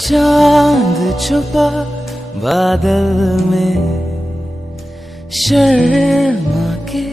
चाँद छुपा बादल में। शर्मा के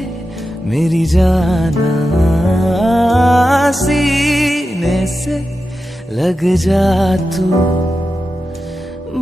मेरी जाना सीने से लग जा तू।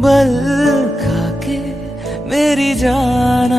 बल खा के मेरी जाना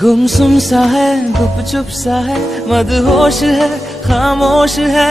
गुमसुम सा है गुपचुप सा है मदहोश है खामोश है।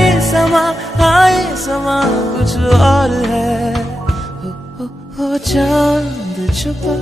ये समा ये समा कुछ और है। हो, चाँद छुपा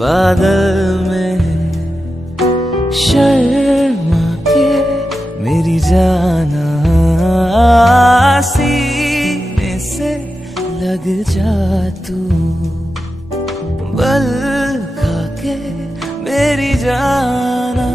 बादल में। शर्मा के मेरी जाना सीने से लग जा तू। बल मेरी जाना।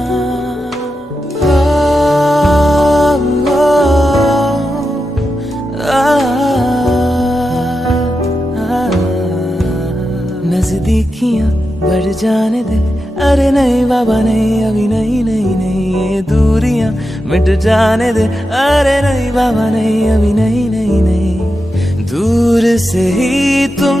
नजदीकियाँ बढ़ जाने दे। अरे नहीं बाबा, नहीं, अभी नहीं नहीं नहीं, ये दूरियाँ मिट जाने दे। अरे नहीं बाबा, नहीं, अभी नहीं नहीं नहीं, दूर से ही तुम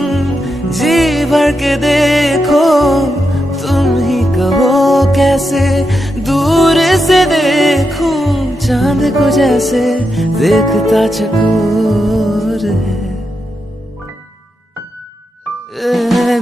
जी भर के देखो। कैसे दूर से देखूँ? चाँद को जैसे देखता चकोर है।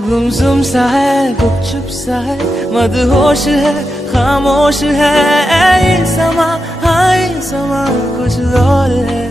गुमसुम सा है, गुपचुप सा है, मदहोश है, खामोश है। ये समा हाय समा, कुछ और है।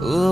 ओ,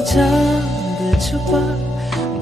चाँद छुपा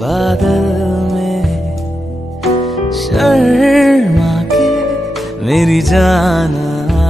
बादल में शर्मा मेरी जाना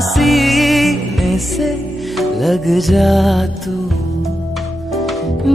सीने से लग जा तू।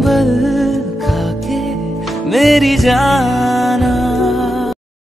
बल खा के मेरी जाना।